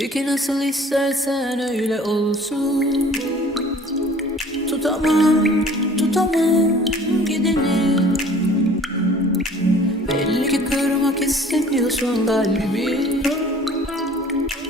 Peki nasıl istersen öyle olsun. Tutamam, tutamam gideni Belli ki kırmak istemiyorsun kalbimi.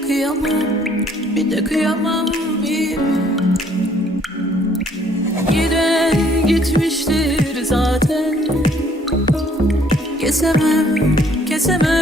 Kıyamam, bir de kıyamam mi? Giden gitmiştir zaten. Kesemem, kesemem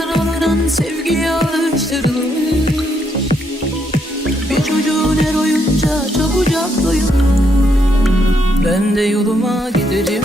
Alınan sevgiye alıştırılmış. Bir çocuğun her oyunca çabucak doyulur Ben de yoluma giderim.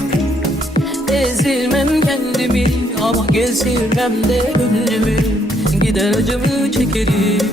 Ezilmem kendimi ama gezdirmem de gönlümü Gider acımı çekerim.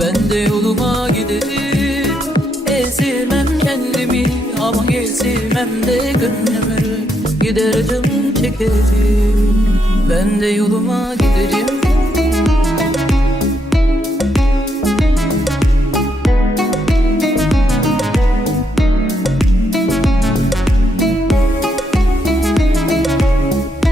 Ben de yoluma giderim. Ezilmem kendimi ama gezdirmem de gönlümü. Gider acımı çekerim Ben de yoluma giderim.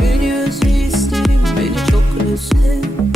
Beni özle beni çok özle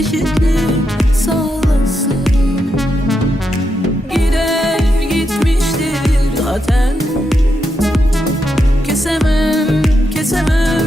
eşitlik sağlasın. Giden gitmiştir zaten. Kesemem, kesemem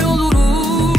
yolunu.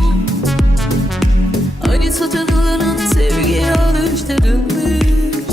Hani satın alınan sevgiye alıştırılmış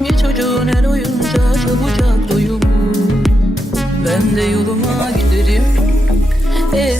Bir çocuğun her oyuncağı çabucak doyumur Ben de yoluma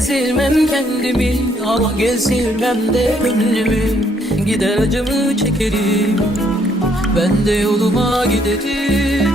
Ezilmem kendimi ama gezdirmem de gönlümü. Gider acımı çekerim Ben de yoluma giderim.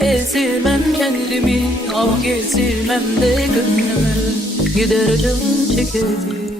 Ezilmem kendimi ama gezdirmem de gönlümü. Gider acımı çekerim